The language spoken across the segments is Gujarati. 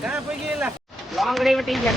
ક્યાં પડી ગયેલા લોંગડી વટી ગયા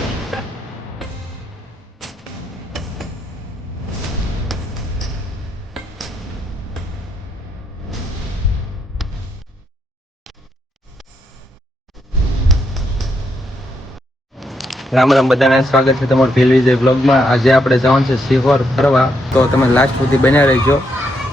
રામ રામ, બધાને સ્વાગત છે તમારું ભીલ વિજય બ્લોગમાં. આજે આપણે જવાનું છે સિહોર ફરવા. તો તમે લાસ્ટ સુધી બન્યા રહેજો.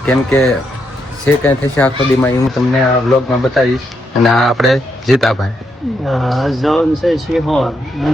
કેમ કે જે કંઈ થશે આખો દીમાં હું તમને આ બ્લોગમાં બતાવીશ. અને આ આપણે જીતાભાઈ. ઝોન છે સિહોર હલો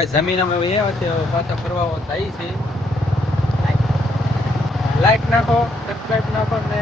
ભાઈ જમીન અમે હવે પાછા ફરવા થાય છે. લાઈક નાખો સબસ્ક્રાઈબ નાખો ને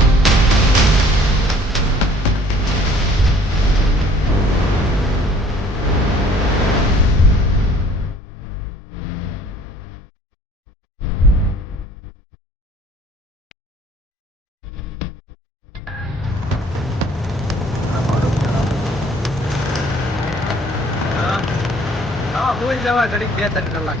જવા ઘડીક બે ત્રણ કલાક.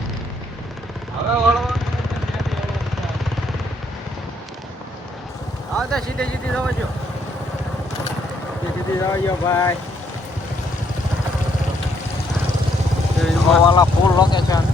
હવે આવતા સીધે સીધી રવાજો સીધી રવાજો ભાઈ. વાલા ફૂલ લોકેશન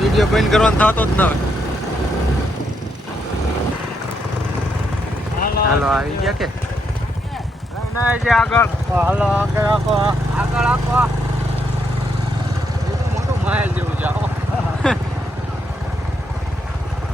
વીડિયો બંધ કરવાનો થતો જ ન હાલો આવી ગયા કે? ના જે આગળ. હાલો આગળ રાખો આગળ આપો. મોટું માઇલ જેવું છે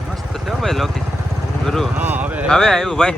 મસ્ત છે ભાઈ લોકી ગુરુ. હા હવે હવે આવ્યું ભાઈ.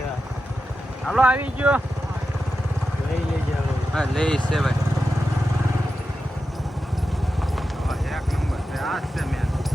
હાલો આવી ગયો. લઈ લેજો હા લઈ છે ભાઈ.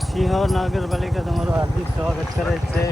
સિહોર નગરપાલિકા તમારું હાર્દિક સ્વાગત કરે છે.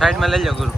સાઈડમાં લઈ જાઓ ગુરુ.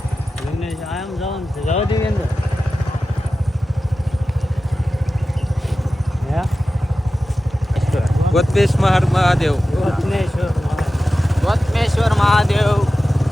આમ જવાનું છે. જવા દેવી અંદર હે ગોતવેશ મહાર મહાદેવ. ગોતમેશ્વર મહાદેવ.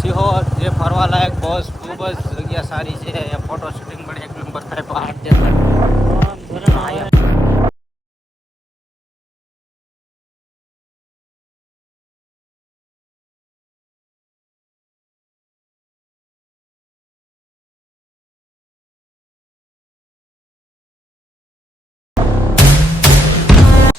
સિહોર જે ફરવા લાયક બસ ખૂબ જ જગ્યા સારી છે. ફોટો શૂટિંગ પણ એક નંબર થાય પહાડ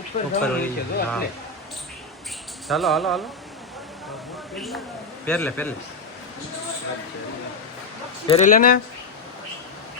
ઉપર ઓલી હા. ચાલો હાલો હાલો. પહેર લે પહેર લે પહેરી લે ને.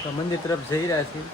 તો મંદિર તરફ જઈ રહ્યા છીએ.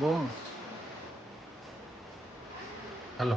બૂમ. હાલો.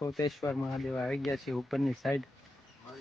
કોટેશ્વર મહાદેવ આવી ગયા છે ઉપરની સાઈડ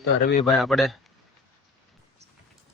તો રવિભાઈ આપણે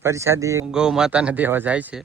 પ્રસાદી ગૌ માતાને દેવા જાય છે.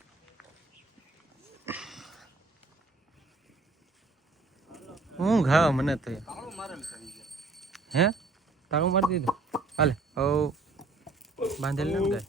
હું ઘા મને તો હે? તાળું મારી દીધું? હાલે ઓ બાંધેલ ને ગાય.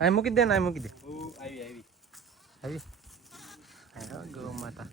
આ મૂકી દે ને આ મૂકી દે. આવી આવી. આવી. હા ગૌ માતા.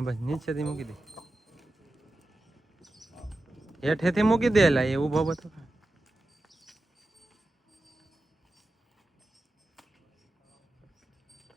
હા બસ નીચેથી મૂકી દે. હેઠેથી મૂકી દે લા એ ઊભો બધો.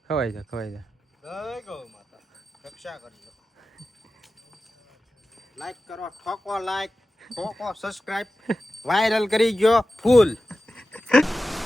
ખવાઈ જા ખવાઈ જા. રક્ષા કરજો. લાઈક કરો ઠોકો લાઈક ઠોકો સબસ્ક્રાઇબ વાયરલ કરી ગયો ફૂલ.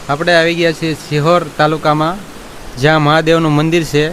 આપણે આવી ગયા છીએ સિહોર તાલુકામાં જ્યાં મહાદેવનું મંદિર છે.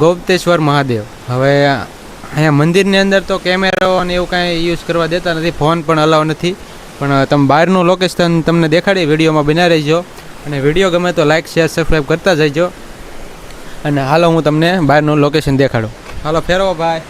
ગોપતેશ્વર મહાદેવ. હવે અહીંયા મંદિરની અંદર તો કેમેરાઓ અને એવું કાંઈ યુઝ કરવા દેતા નથી, ફોન પણ અલાવ નથી. પણ તમે બહારનું લોકેશન તમને દેખાડી વિડીયોમાં બના રહેજો. અને વીડિયો ગમે તો લાઇક શેર સબસ્ક્રાઈબ કરતા જઈજો. અને હાલો, હું તમને બહારનું લોકેશન દેખાડું. હાલો, ફેરવો ભાઈ.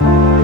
જો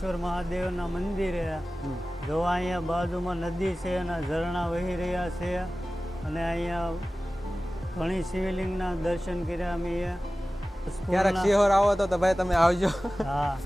ગોમતેશ્વર મહાદેવના મંદિરે જો અહીંયા બાજુમાં નદી છે અને ઝરણા વહી રહ્યા છે અને અહીંયા ઘણી શિવલિંગના દર્શન કર્યા અમે ક્યારેક શિહોર આવો તો ભાઈ તમે આવજો. હા.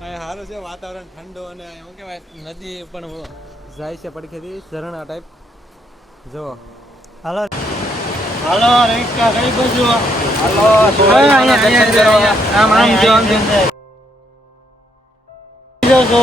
સારું છે વાતાવરણ ઠંડુ અને શું કહેવાય નદી પણ જાય છે પડખેથી ઝરણા ટાઈપ જો હાલો. હાલો રિક્ષા કઈ બાજુ? હાલો આમ આમ જો આમ જો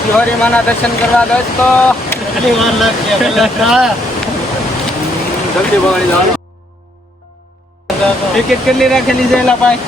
શિહોરી માના દર્શન કરવા દોસ્તો કેટલી વાર લાગશે? જલ્દી બગાડી જાવ ટિકિટ કેટલી રાખેલી છે એલા ભાઈ?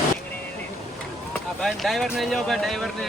ભાઈ ડ્રાઈવર ને જો ભાઈ ડ્રાઈવર ને.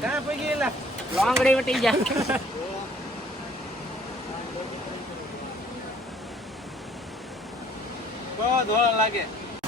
ક્યાં પગી એલા? લોંગડી વટી જાય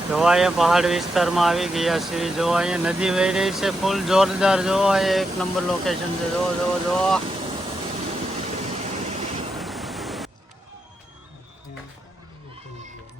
જોવા અહીંયા પહાડ વિસ્તારમાં આવી ગયા છે જોવા અહીંયા નદી વહી રહી છે, ફૂલ જોરદાર. જોવા એક નંબર લોકેશન છે. જોવો જોવા જો.